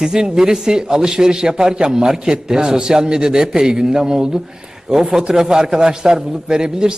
Sizin birisi alışveriş yaparken markette, Ha. sosyal medyada epey gündem oldu. O fotoğrafı arkadaşlar bulup verebilir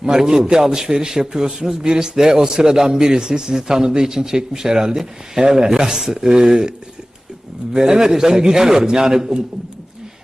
markette alışveriş yapıyorsunuz. Birisi de o sıradan birisi sizi tanıdığı için çekmiş herhalde. Evet. Biraz e, Evet verebilirsek. ben gidiyorum Evet. yani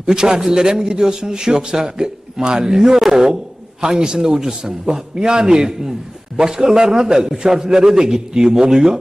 Üç harflilere mi gidiyorsunuz yoksa mahalle? yok Hangisinde ucuzsa mı? yani başkalarına da üç harflere de gittiğim oluyor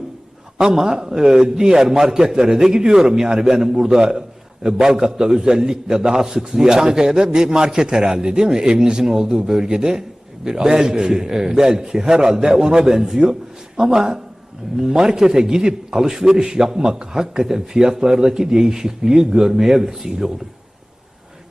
ama e, diğer marketlere de gidiyorum yani benim burada e, Balgat'ta özellikle daha sık Bu ziyaret Çankaya'da bir market herhalde değil mi? Evinizin olduğu bölgede bir belki Evet. belki herhalde ona benziyor ama markete gidip alışveriş yapmak hakikaten fiyatlardaki değişikliği görmeye vesile oluyor.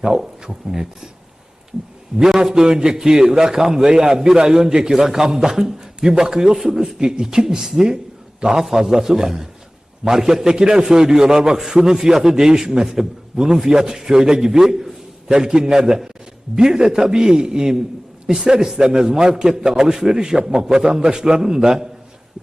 Ya Çok net. bir hafta önceki rakam veya bir ay önceki rakamdan bir bakıyorsunuz ki iki misli daha fazlası var. Markettekiler söylüyorlar bak şunun fiyatı değişmedi, bunun fiyatı şöyle gibi telkinlerde. Bir de tabii ister istemez markette alışveriş yapmak vatandaşların da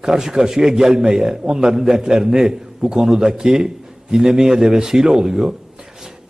karşı karşıya gelmeye, onların dertlerini bu konudaki dinlemeye de vesile oluyor.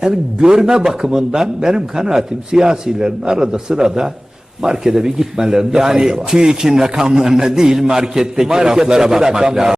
Yani görme bakımından benim kanaatim siyasilerin arada sırada markete bir gitmelerinde Yani fayda var. TÜİK'in rakamlarına değil marketteki Marketteki raflara bakmak rakamlara lazım.